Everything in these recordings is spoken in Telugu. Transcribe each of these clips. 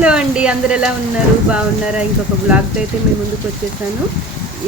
హలో అండి అందరు ఎలా ఉన్నారు? బాగున్నారా? ఇంకొక బ్లాగ్తో అయితే మీ ముందుకు వచ్చేసాను.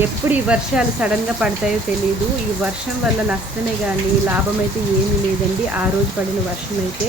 ఎప్పుడు ఈ వర్షాలు సడన్గా పడతాయో తెలియదు ఈ వర్షం వల్ల నష్టమే కానీ లాభం అయితే ఏమీ లేదండి. ఆ రోజు పడిన వర్షం అయితే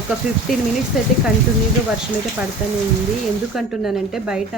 ఒక ఫిఫ్టీన్ మినిట్స్ అయితే కంటిన్యూగా వర్షం అయితే పడుతూనే ఉంది. ఎందుకంటున్నానంటే బయట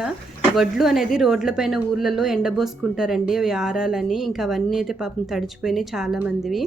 వడ్లు అనేది రోడ్లపైన ఊర్లలో ఎండబోసుకుంటారండి అవి ఆరాలని. ఇంకా అవన్నీ అయితే పాపం తడిచిపోయినాయి చాలామందివి.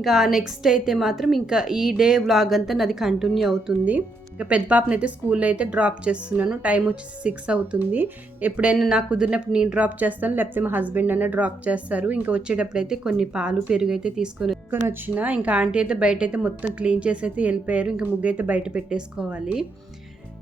ఇంకా నెక్స్ట్ అయితే మాత్రం ఇంకా ఈ డే వ్లాగ్ అంతా నాది కంటిన్యూ అవుతుంది. ఇక పెద్ద పాపని అయితే స్కూల్లో అయితే డ్రాప్ చేస్తున్నాను. టైం వచ్చి సిక్స్ అవుతుంది. ఎప్పుడైనా నాకు కుదిరినప్పుడు నేను డ్రాప్ చేస్తాను. లేకపోతే మా హస్బెండ్ అన్న డ్రాప్ చేస్తారు. ఇంకా వచ్చేటప్పుడు అయితే కొన్ని పాలు పెరుగు అయితే తీసుకొని తీసుకొని వచ్చిన ఇంకా ఆంటీ అయితే బయట అయితే మొత్తం క్లీన్ చేసి అయితే వెళ్ళిపోయారు. ఇంకా ముగ్గు అయితే బయట పెట్టేసుకోవాలి.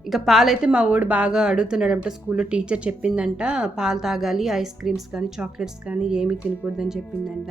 ఇంకా పాలైతే మా వాడు బాగా అడుగుతున్నాడంట స్కూల్లో టీచర్ చెప్పిందంట పాలు తాగాలి ఐస్ క్రీమ్స్ కానీ చాక్లెట్స్ కానీ ఏమీ తినకూడదని చెప్పిందంట.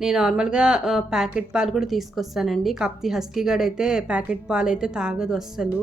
నేను నార్మల్గా ప్యాకెట్ పాలు కూడా తీసుకొస్తానండి. కప్తి హస్కీగాడ్ అయితే ప్యాకెట్ పాలు అయితే తాగదు అస్సలు.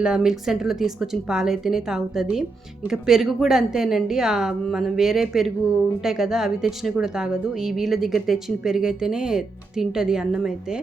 ఇలా మిల్క్ సెంటర్లో తీసుకొచ్చిన పాలు అయితేనే తాగుతుంది. ఇంకా పెరుగు కూడా అంతేనండి. మనం వేరే పెరుగు ఉంటాయి కదా అవి తెచ్చిన కూడా తాగదు. ఈ వీళ్ళ దగ్గర తెచ్చిన పెరుగు అయితేనే తింటుంది అన్నం అయితే.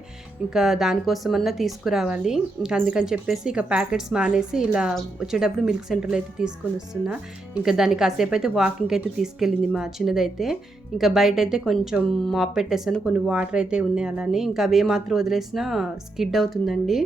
ఇంకా దానికోసమన్నా తీసుకురావాలి. ఇంకా అందుకని చెప్పేసి ఇక ప్యాకెట్స్ మానేసి ఇలా వచ్చేటప్పుడు మిల్క్ సెంటర్లో అయితే తీసుకొని వస్తున్నా. ఇంకా దాన్ని కాసేపు అయితే వాకింగ్ అయితే తీసుకెళ్ళింది మా చిన్నదైతే. ఇంకా బయట అయితే కొంచెం మాప్ పెట్టేసాను కొన్ని వాటర్ అయితే ఉన్నాయి అలానే. ఇంకా అవి మాత్రం వదిలేసినా స్కిడ్ అవుతుందండి.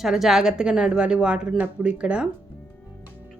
చాలా జాగ్రత్తగా నడవాలి వాటర్ ఉన్నప్పుడు ఇక్కడ.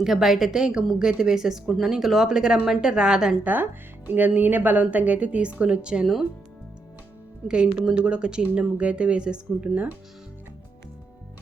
ఇంకా బయట అయితే ఇంకా ముగ్గు అయితే వేసేసుకుంటున్నాను. ఇంకా లోపలికి రమ్మంటే రాదంట. ఇంకా నేనే బలవంతంగా అయితే తీసుకొని వచ్చాను. ఇంకా ఇంటి ముందు కూడా ఒక చిన్న ముగ్గు అయితే వేసేసుకుంటున్నా.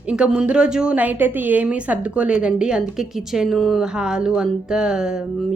ఇంకా ముందు రోజు నైట్ అయితే ఏమీ సర్దుకోలేదండి. అందుకే కిచెన్ హాలు అంతా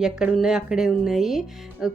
ఎక్కడ ఉన్నాయో అక్కడే ఉన్నాయి.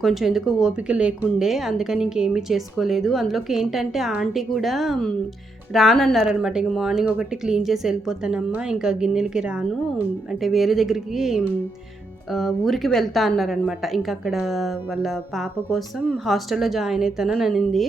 కొంచెం ఎందుకు ఓపిక లేకుండే అందుకని ఇంకేమీ చేసుకోలేదు. అందులోకి ఏంటంటే ఆంటీ కూడా రానన్నారనమాట ఇంక మార్నింగ్ ఒకటి క్లీన్ చేసి వెళ్ళిపోతానమ్మా ఇంకా గిన్నెలకి రాను. అంటే వేరే దగ్గరికి ఊరికి వెళ్తా అన్నారనమాట ఇంకా అక్కడ వాళ్ళ పాప కోసం హాస్టల్లో జాయిన్ అవుతానని అనింది.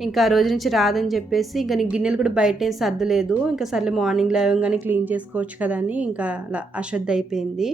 ఇంకా ఆ రోజు నుంచి రాదని చెప్పేసి ఇంకా నీ గిన్నెలు కూడా బయట ఏం సర్దలేదు. ఇంకా సర్లే మార్నింగ్ లేవగానే క్లీన్ చేసుకోవచ్చు కదా అని ఇంకా అలా అశ్రద్ధ అయిపోయింది.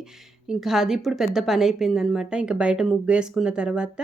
ఇంకా అది ఇప్పుడు పెద్ద పని అయిపోయింది అనమాట ఇంకా బయట ముగ్గు వేసుకున్న తర్వాత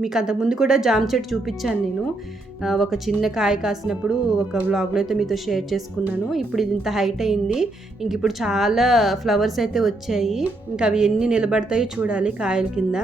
మీకు అంతకుముందు కూడా జామ చెట్టు చూపించాను నేను. ఒక చిన్న కాయ కాసినప్పుడు ఒక వ్లాగ్లో అయితే మీతో షేర్ చేసుకున్నాను. ఇప్పుడు ఇది ఇంత హైట్ అయింది. ఇంక ఇప్పుడు చాలా ఫ్లవర్స్ అయితే వచ్చాయి. ఇంకా అవి ఎన్ని నిలబడతాయో చూడాలి కాయల కింద.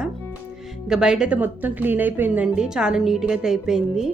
ఇంకా బయట అయితే మొత్తం క్లీన్ అయిపోయిందండి. చాలా నీట్గా అయితే అయిపోయింది.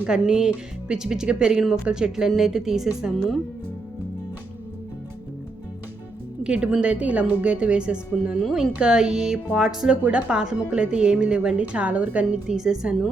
ఇంకా అన్నీ పిచ్చి పిచ్చిగా పెరిగిన మొక్కలు చెట్లన్నీ అయితే తీసేసాము. ఇంటి ముందు అయితే ఇలా ముగ్గు అయితే వేసేసుకున్నాను. ఇంకా ఈ పాట్స్లో కూడా పాత మొక్కలు అయితే ఏమీ లేవండి. చాలా వరకు అన్ని తీసేసాను.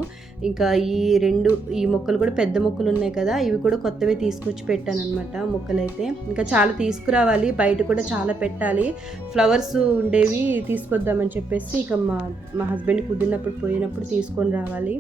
ఇంకా ఈ రెండు ఈ మొక్కలు కూడా పెద్ద మొక్కలు ఉన్నాయి కదా ఇవి కూడా కొత్తవి తీసుకొచ్చి పెట్టాను అనమాట మొక్కలు అయితే ఇంకా చాలా తీసుకురావాలి బయట కూడా చాలా పెట్టాలి. ఫ్లవర్స్ ఉండేవి తీసుకొద్దామని చెప్పేసి ఇక మా మా హస్బెండ్ కుదిరినప్పుడు పోయినప్పుడు తీసుకొని రావాలి.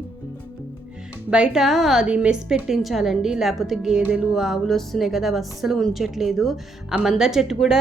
బయట అది మెస్ పెట్టించాలండి. లేకపోతే గేదెలు ఆవులు వస్తున్నాయి కదా అవి అస్సలు ఉంచట్లేదు. ఆ మంద చెట్టు కూడా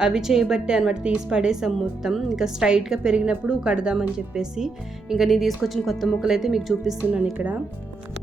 అవి చేయబట్టే అనమాట తీసి పడేసాం మొత్తం. ఇంకా స్ట్రైట్గా పెరిగినప్పుడు కడదామని చెప్పేసి. ఇంకా నేను తీసుకొచ్చిన కొత్త మొక్కలు అయితే మీకు చూపిస్తున్నాను ఇక్కడ.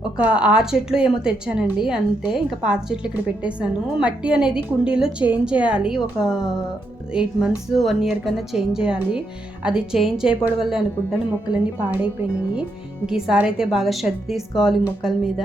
ఒక ఆరు చెట్లు ఏమో తెచ్చానండి అంతే. ఇంకా పాత చెట్లు ఇక్కడ పెట్టేశాను. మట్టి అనేది కుండీలో చేంజ్ చేయాలి. ఒక ఎయిట్ మంత్స్ వన్ ఇయర్ కన్నా చేంజ్ చేయాలి. అది చేంజ్ చేయకపోవడం వల్ల అనుకుంటాను. మొక్కలన్నీ పాడైపోయినాయి. ఇంక ఈసారి అయితే బాగా శ్రద్ధ తీసుకోవాలి మొక్కల మీద.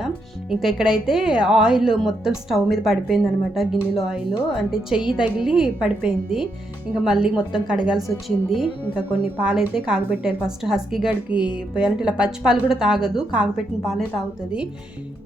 ఇంకా ఇక్కడైతే ఆయిల్ మొత్తం స్టవ్ మీద పడిపోయింది అనమాట గిన్నెలో ఆయిల్. అంటే చెయ్యి తగిలి పడిపోయింది. ఇంకా మళ్ళీ మొత్తం కడగాల్సి వచ్చింది. ఇంకా కొన్ని పాలైతే కాగబెట్టాలి ఫస్ట్ హస్కీ గడికి పోయాలంటే ఇలా పచ్చి పాలు కూడా తాగదు. కాగబెట్టిన పాలే తాగుతుంది.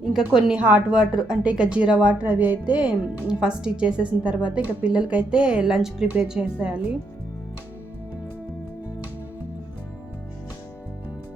ఇంకా కొన్ని హాట్ వాటర్ అంటే ఇక జీరా వాటర్ అవి అయితే ఫస్ట్ ఇచ్చేసేసిన తర్వాత ఇంకా పిల్లలకైతే లంచ్ ప్రిపేర్ చేసేయాలి.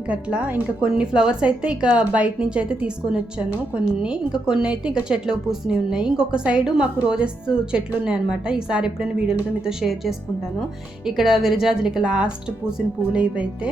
ఇంకా అట్లా. ఇంకా కొన్ని ఫ్లవర్స్ అయితే ఇక బయట నుంచి అయితే తీసుకొని వచ్చాను. కొన్ని ఇంకా కొన్ని అయితే ఇంకా చెట్లు పూసినవి ఉన్నాయి. ఇంకొక సైడు మాకు రోజెస్ చెట్లు ఉన్నాయన్నమాట. ఈసారి ఎప్పుడైనా వీడియోలతో మీతో షేర్ చేసుకుంటాను. ఇక్కడ విరజాజులు ఇక లాస్ట్ పూసిన పూలు ఇవి అయితే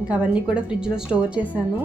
ఇంకా అవన్నీ కూడా ఫ్రిడ్జ్లో స్టోర్ చేశాను.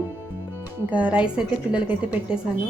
ఇంకా రైస్ అయితే పిల్లలకైతే పెట్టేశాను.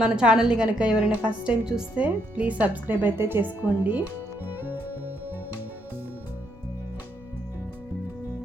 మన ఛానల్ని కనుక ఎవరైనా ఫస్ట్ టైం చూస్తే ప్లీజ్ సబ్స్క్రైబ్ అయితే చేసుకోండి.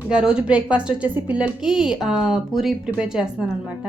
ఇంకా రోజు బ్రేక్ఫాస్ట్ వచ్చేసి పిల్లలకి పూరి ప్రిపేర్ చేస్తున్నాను అనమాట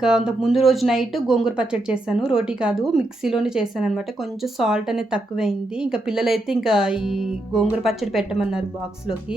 ఇంకా అంతకు ముందు రోజు నైట్ గోంగూర పచ్చడి చేశాను. రోటీ కాదు మిక్సీలోనే చేశాను అనమాట కొంచెం సాల్ట్ అనేది తక్కువైంది. ఇంకా పిల్లలైతే ఇంకా ఈ గోంగూర పచ్చడి పెట్టమన్నారు బాక్స్లోకి.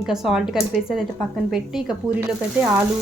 ఇంకా సాల్ట్ కలిపేసి అదైతే పక్కన పెట్టి ఇక పూరీలోకి అయితే ఆలు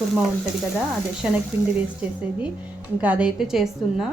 కుర్మా ఉంటుంది కదా అదే శనగపిండి వేసి చేసేది. ఇంకా అదైతే చేస్తున్నా.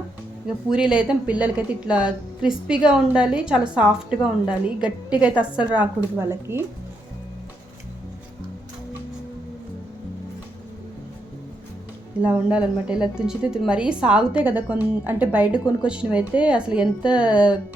ఇక పూరీలు అయితే పిల్లలకైతే ఇట్లా క్రిస్పీగా ఉండాలి చాలా సాఫ్ట్గా ఉండాలి. గట్టిగా అయితే అస్సలు రాకూడదు వాళ్ళకి. ఇలా ఉండాలన్నమాట. ఇలా తుంచితే మరీ సాగుతాయి కదా కొన్ అంటే బయట కొనుక్కొచ్చినవి అయితే అసలు ఎంత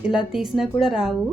ఇలా తీసినా కూడా రావు.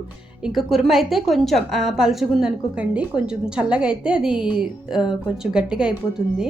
ఇంకా కుర్మ అయితే కొంచెం పలుచుకుంది అనుకోకండి. కొంచెం చల్లగా అయితే అది కొంచెం గట్టిగా అయిపోతుంది.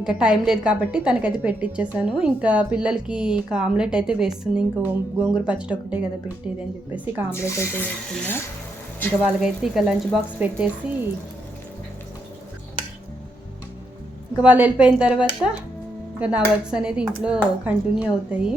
ఇంకా టైం లేదు కాబట్టి తనకైతే పెట్టిచ్చేసాను. ఇంకా పిల్లలకి ఇక ఆమ్లెట్ అయితే వేస్తుంది. ఇంకా గోంగూర పచ్చడి ఒకటే కదా పెట్టేది అని చెప్పేసి ఇక ఆమ్లెట్ అయితే వేస్తున్నా. ఇంకా వాళ్ళకైతే ఇక లంచ్ బాక్స్ పెట్టేసి ఇంకా వాళ్ళు వెళ్ళిపోయిన తర్వాత ఇంకా నా వర్క్స్ అనేది ఇంట్లో కంటిన్యూ అవుతాయి.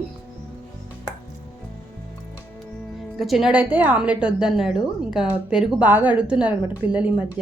ఇంకా చిన్నోడైతే ఆమ్లెట్ వద్దన్నాడు. ఇంకా పెరుగు బాగా అడుగుతున్నారు అనమాట పిల్లలు ఈ మధ్య.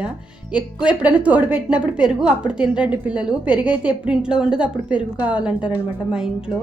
ఎక్కువ ఎప్పుడైనా తోడు పెట్టినప్పుడు పెరుగు అప్పుడు తినరండి పిల్లలు. పెరుగు అయితే ఎప్పుడు ఇంట్లో ఉండదు అప్పుడు పెరుగు కావాలంటారనమాట మా ఇంట్లో.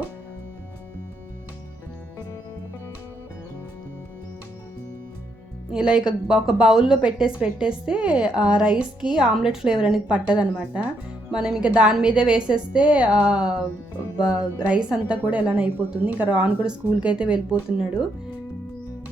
ఇలా ఇక ఒక బౌల్లో పెట్టేసి పెట్టేస్తే ఆ రైస్కి ఆమ్లెట్ ఫ్లేవర్ అనేది పట్టదనమాట. మనం ఇంకా దాని మీదే వేసేస్తే రైస్ అంతా కూడా ఎలానే అయిపోతుంది. ఇంకా రాన్ కూడా స్కూల్కి అయితే వెళ్ళిపోతున్నాడు.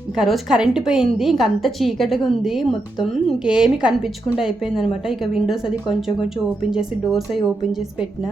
ఇంకా ఆ రోజు కరెంట్ పోయింది. ఇంకా అంత చీకటిగా ఉంది మొత్తం. ఇంకేమీ కనిపించకుండా అయిపోయింది అనమాట ఇక విండోస్ అది కొంచెం కొంచెం ఓపెన్ చేసి డోర్స్ అవి ఓపెన్ చేసి పెట్టిన.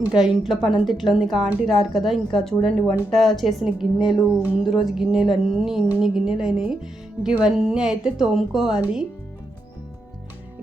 ఇంకా ఇంట్లో పనంత ఇట్లా ఉంది. ఇంకా ఆంటీ రారు కదా. ఇంకా చూడండి వంట చేసిన గిన్నెలు ముందు రోజు గిన్నెలు అన్నీ ఇన్ని గిన్నెలు అయినాయి. ఇంక ఇవన్నీ అయితే తోముకోవాలి.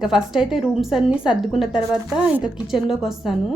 ఇంకా ఫస్ట్ అయితే రూమ్స్ అన్నీ సర్దుకున్న తర్వాత ఇంకా కిచెన్లోకి వస్తాను.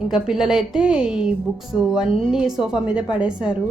ఇంకా పిల్లలైతే ఈ బుక్స్ అన్నీ సోఫా మీదే పడేశారు.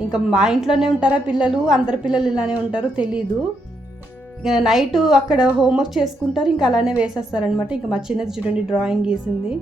ఇంకా మా ఇంట్లోనే ఉంటారా పిల్లలు? అందరి పిల్లలు ఇలానే ఉంటారో తెలీదు. ఇంకా నైట్ అక్కడ హోంవర్క్ చేసుకుంటారు ఇంకా అలానే వేసేస్తారనమాట ఇంకా మా చిన్నది చూడండి డ్రాయింగ్ గీసింది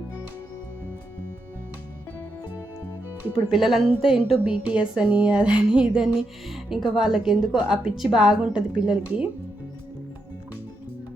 ఇప్పుడు పిల్లలంతా ఏంటో బీటీఎస్ అని అదని ఇదని ఇంకా వాళ్ళకి ఎందుకో ఆ పిచ్చి బాగుంటుంది పిల్లలకి.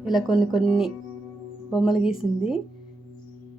ఇలా కొన్ని కొన్ని బొమ్మలు గీసింది.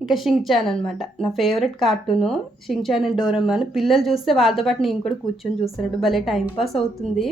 ఇంకా షింగ్చాన్ అనమాట నా favourite cartoon Shinchan and Doraemon. పిల్లలు చూస్తే వాళ్ళతో పాటు నేను కూడా కూర్చొని చూస్తున్నట్టు భలే టైంపాస్ అవుతుంది.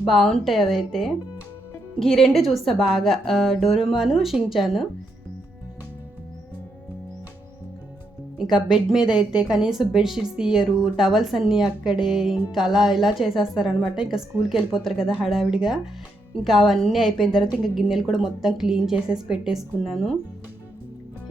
బాగుంటాయి అవైతే. ఈ రెండే చూస్తా బాగా. డోరమాను షింగ్చాను ఇంకా బెడ్ మీద అయితే కనీసం బెడ్షీట్స్ తీయరు. టవల్స్ అన్నీ అక్కడే. ఇంకా అలా ఇలా చేసేస్తారనమాట ఇంకా స్కూల్కి వెళ్ళిపోతారు కదా హడావిడిగా. ఇంకా అవన్నీ అయిపోయిన తర్వాత ఇంకా గిన్నెలు కూడా మొత్తం క్లీన్ చేసేసి పెట్టేసుకున్నాను.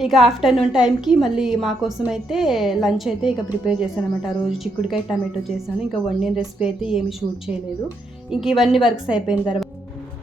ఇక ఆఫ్టర్నూన్ టైంకి మళ్ళీ మా కోసం అయితే లంచ్ అయితే ఇక ప్రిపేర్ చేశాను అనమాట ఆ రోజు చిక్కుడుకాయ టమాటో చేశాను. ఇంకా వండిన రెసిపీ అయితే ఏమీ షూట్ చేయలేదు. ఇంక ఇవన్నీ వర్క్స్ అయిపోయిన తర్వాత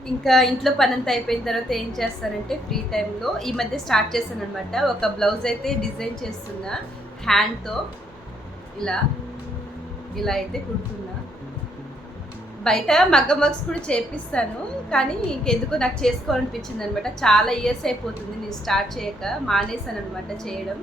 ఇంకా ఇంట్లో పని అంతా అయిపోయిన తర్వాత ఏం చేస్తానంటే ఫ్రీ టైంలో ఈ మధ్య స్టార్ట్ చేశాను అనమాట ఒక బ్లౌజ్ అయితే డిజైన్ చేస్తున్నా. హ్యాండ్తో ఇలా ఇలా అయితే కుడుతున్నా. బయట మగ్గం వర్క్స్ కూడా చేపిస్తాను కానీ ఇంకెందుకు నాకు చేసుకోవాలనిపించింది అనమాట చాలా ఇయర్స్ అయిపోతుంది నేను స్టార్ట్ చేయక మానేశాను అనమాట చేయడం.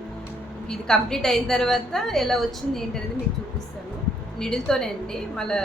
ఇది కంప్లీట్ అయిన తర్వాత ఎలా వచ్చింది ఏంటనేది మీకు చూపిస్తాను. నిడిల్తోనే అండి మళ్ళీ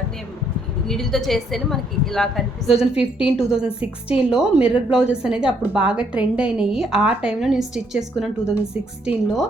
అంటే నీడిల్తో చేస్తేనే మనకి ఇలా కనిపిస్తుంది. Two thousand fifteen two thousand సిక్స్టీన్లో మిర్రర్ బ్లౌజెస్ అనేది అప్పుడు బాగా ట్రెండ్ అయినాయి. ఆ టైంలో నేను స్టిచ్ చేసుకున్నాను టూ థౌజండ్ సిక్స్టీన్లో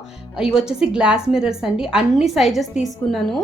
ఇవి వచ్చేసి గ్లాస్ మిర్రర్స్ అండి. అన్ని సైజెస్ తీసుకున్నాను.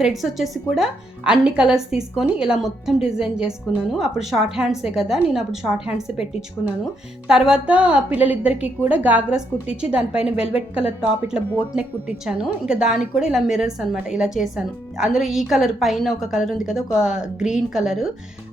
థ్రెడ్స్ వచ్చేసి కూడా అన్ని కలర్స్ తీసుకొని ఇలా మొత్తం డిజైన్ చేసుకున్నాను. అప్పుడు షార్ట్ హ్యాండ్సే కదా నేను అప్పుడు షార్ట్ హ్యాండ్సే పెట్టించుకున్నాను. తర్వాత పిల్లలిద్దరికి కూడా గాగ్రాస్ కుట్టించి దానిపైన వెల్వెట్ కలర్ టాప్ ఇట్లా బోట్ నెక్ కుట్టించాను. ఇంకా దానికి కూడా ఇలా మిర్రర్స్ అన్నమాట ఇలా చేశాను. అందులో ఈ కలర్ పైన ఒక కలర్ ఉంది కదా ఒక గ్రీన్ కలర్.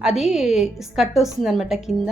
అది స్కర్ట్ వస్తుంది అనమాట కింద.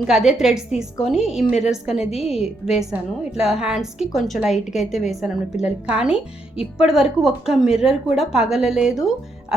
ఇంకా అదే థ్రెడ్స్ తీసుకొని ఈ మిర్రర్స్కి అనేది వేశాను ఇట్లా హ్యాండ్స్కి కొంచెం లైట్గా అయితే వేశాను అన్నమాట పిల్లలకి. కానీ ఇప్పటి వరకు ఒక్క మిర్రర్ కూడా పగలలేదు.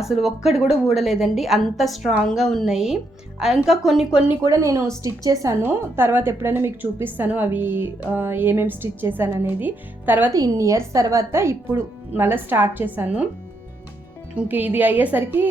అసలు ఒక్కటి కూడా ఊడలేదండి. అంత స్ట్రాంగ్గా ఉన్నాయి. ఇంకా కొన్ని కొన్ని కూడా నేను స్టిచ్ చేశాను. తర్వాత ఎప్పుడైనా మీకు చూపిస్తాను అవి ఏమేమి స్టిచ్ చేశాను అనేది తర్వాత ఇన్ని ఇయర్స్ తర్వాత ఇప్పుడు మళ్ళీ స్టార్ట్ చేశాను. ఇంక ఇది అయ్యేసరికి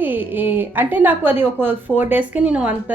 అంటే నాకు అది ఒక ఫోర్ డేస్కి నేను అంత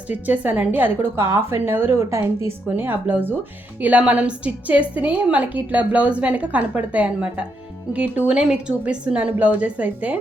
స్టిచ్ చేశానండి. అది కూడా ఒక హాఫ్ అన్ అవర్ టైం తీసుకొని ఆ బ్లౌజు. ఇలా మనం స్టిచ్ చేస్తేనే మనకి ఇట్లా బ్లౌజ్ వెనక కనపడతాయి అనమాట ఇంక ఈ టూనే మీకు చూపిస్తున్నాను బ్లౌజెస్ అయితే.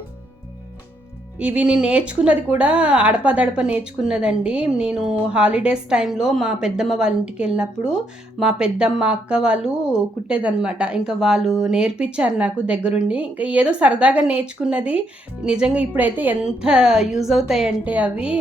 ఇవి నేను నేర్చుకున్నది కూడా అడపదడప నేర్చుకున్నదండి. నేను హాలిడేస్ టైంలో మా పెద్దమ్మ వాళ్ళ ఇంటికి వెళ్ళినప్పుడు మా పెద్దమ్మ అక్క వాళ్ళు కుట్టేదనమాట ఇంకా వాళ్ళు నేర్పించారు నాకు దగ్గరుండి. ఇంకా ఏదో సరదాగా నేర్చుకున్నది. నిజంగా ఇప్పుడైతే ఎంత యూజ్ అవుతాయంటే అవి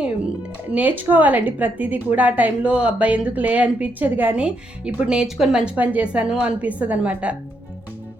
నేర్చుకోవాలండి ప్రతిదీ కూడా. ఆ టైంలో అబ్బాయి ఎందుకు లే అనిపించేది కానీ ఇప్పుడు నేర్చుకొని మంచి పని చేశాను అనిపిస్తుంది అనమాట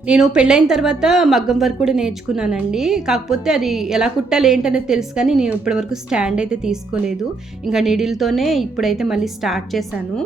నేను పెళ్ళైన తర్వాత మగ్గం వర్క్ కూడా నేర్చుకున్నానండి. కాకపోతే అది ఎలా కుట్టాలి ఏంటనేది తెలుసు కానీ నేను ఇప్పటివరకు స్టాండ్ అయితే తీసుకోలేదు. ఇంకా నీడిల్తోనే ఇప్పుడైతే మళ్ళీ స్టార్ట్ చేశాను.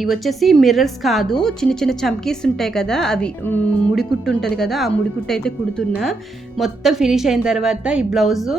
ఇవి వచ్చేసి మిర్రర్స్ కాదు చిన్న చిన్న చమ్కీస్ ఉంటాయి కదా అవి ముడికుట్టు ఉంటుంది కదా ఆ ముడికుట్టు అయితే కుడుతున్నా. మొత్తం ఫినిష్ అయిన తర్వాత ఈ బ్లౌజ్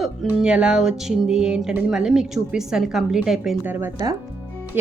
ఎలా వచ్చింది ఏంటనేది మళ్ళీ మీకు చూపిస్తాను కంప్లీట్ అయిపోయిన తర్వాత.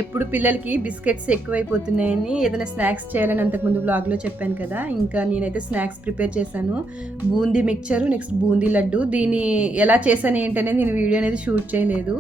ఎప్పుడు పిల్లలకి బిస్కెట్స్ ఎక్కువైపోతున్నాయని ఏదైనా స్నాక్స్ చేయాలని అంతకుముందు బ్లాగ్లో చెప్పాను కదా ఇంకా నేనైతే స్నాక్స్ ప్రిపేర్ చేశాను. Boondi mixture next boondi laddu. దీన్ని ఎలా చేశాను ఏంటనేది నేను వీడియో అనేది షూట్ చేయలేదు.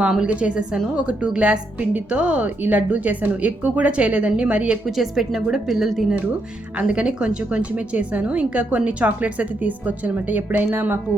మామూలుగా చేసేసాను. ఒక టూ గ్లాస్ పిండితో ఈ లడ్డూలు చేశాను. ఎక్కువ కూడా చేయలేదండి. మరి ఎక్కువ చేసి పెట్టినా కూడా పిల్లలు తినరు. అందుకని కొంచెం కొంచెమే చేశాను. ఇంకా కొన్ని చాక్లెట్స్ అయితే తీసుకొచ్చాను అనమాట ఎప్పుడైనా మాకు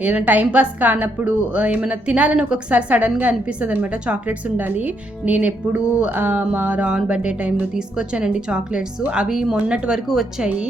ఏదైనా టైం పాస్ కానప్పుడు ఏమైనా తినాలని ఒక్కొక్కసారి సడన్గా అనిపిస్తుంది అనమాట చాక్లెట్స్ ఉండాలి. నేను ఎప్పుడు మా రాన్ బర్త్డే టైంలో తీసుకొచ్చానండి చాక్లెట్స్. అవి మొన్నటి వరకు వచ్చాయి.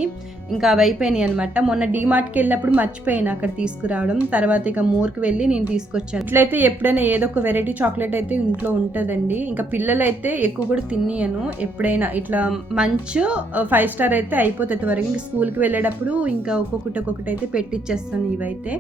ఇంకా అవి అయిపోయినాయి అనమాట మొన్న డీమార్ట్కి వెళ్ళినప్పుడు మర్చిపోయాను అక్కడ తీసుకురావడం. తర్వాత ఇక మోర్కి వెళ్ళి నేను తీసుకొచ్చాను. ఇట్లయితే ఎప్పుడైనా ఏదో ఒక వెరైటీ చాక్లెట్ అయితే ఇంట్లో ఉంటుందండి. ఇంకా పిల్లలైతే ఎక్కువ కూడా తినియను. ఎప్పుడైనా ఇట్లా మంచు ఫైవ్ స్టార్ అయితే అయిపోతుంది వరకు. ఇంకా స్కూల్కి వెళ్ళేటప్పుడు ఇంకా ఒక్కొక్కటి ఒక్కొక్కటి అయితే పెట్టిచ్చేస్తాను ఇవైతే.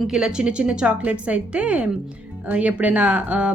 ఇంక ఇలా చిన్న చిన్న చాక్లెట్స్ అయితే ఎప్పుడైనా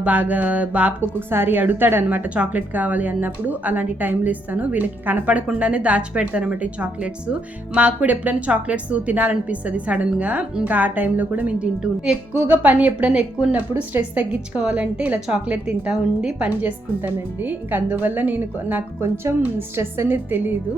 బాగా బాబుకు ఒక్కొక్కసారి అడుగుతాడు అనమాట చాక్లెట్ కావాలి అన్నప్పుడు అలాంటి టైంలో ఇస్తాను. వీళ్ళకి కనపడకుండానే దాచిపెడతాను అనమాట ఈ చాక్లెట్స్. మాకు కూడా ఎప్పుడైనా చాక్లెట్స్ తినాలనిపిస్తుంది సడన్గా ఇంకా ఆ టైంలో కూడా మేము తింటూ ఉంటాం. ఎక్కువగా పని ఎప్పుడైనా ఎక్కువ ఉన్నప్పుడు స్ట్రెస్ తగ్గించుకోవాలంటే ఇలా చాక్లెట్ తింటా ఉండి పని చేసుకుంటానండి. ఇంకా అందువల్ల నేను నాకు కొంచెం స్ట్రెస్ అనేది తెలియదు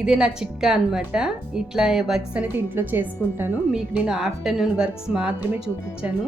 ఇదే నా చిట్కా అనమాట ఇట్లా వర్క్స్ అనేది ఇంట్లో చేసుకుంటాను. మీకు నేను ఆఫ్టర్నూన్ వర్క్స్ మాత్రమే చూపించాను.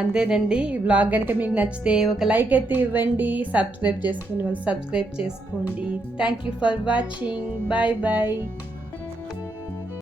అంతేనండి. ఈ బ్లాగ్ కనుక మీకు నచ్చితే ఒక లైక్ అయితే ఇవ్వండి. సబ్స్క్రైబ్ చేసుకుని వాళ్ళు సబ్స్క్రైబ్ చేసుకోండి. Thank you for watching bye bye